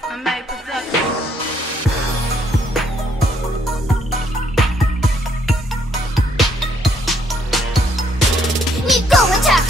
Custom Made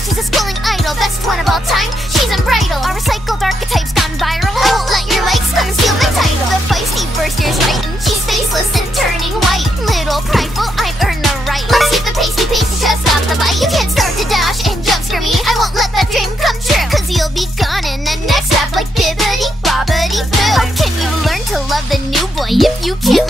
She's a schooling idol, best one of all time. She's unbridled, a recycled art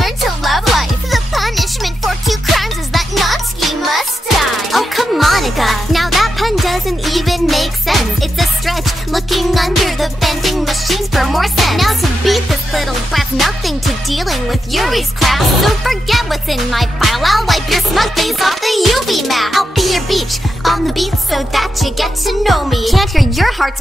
learn to love life? The punishment for two crimes is that Natsuki must die. Oh, come Monika. Now that pun doesn't even make sense. It's a stretch looking under the vending machines for more sense. Now to beat this little brat's nothing to dealing with Yuri's crap. So forget what's in my file. I'll wipe your smug face off the UV map. I'll be your beach on the beat so that you get to know me. Can't hear your heart's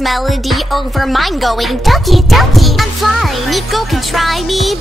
melody over mine going doki doki. I'm fly.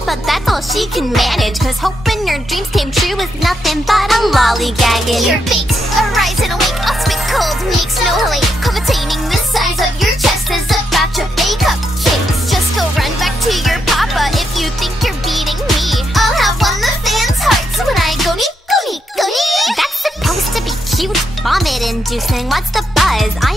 But that's all she can manage. Cause hoping your dreams came true is nothing but a lollygagging. You're baked, arise and awake. I'll spit cold, makes no halate. Covetaining the size of your chest is a batch of A cupcakes. Just go run back to your papa if you think you're beating me. I'll have won the fans' hearts when I go neat, go neat, go neat. That's supposed to be cute, vomit inducing. What's the buzz? I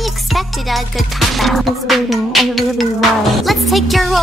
expected a good comeback.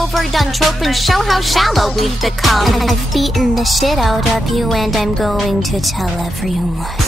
Overdone trope and show how shallow we've become. I've beaten the shit out of you, and I'm going to tell everyone.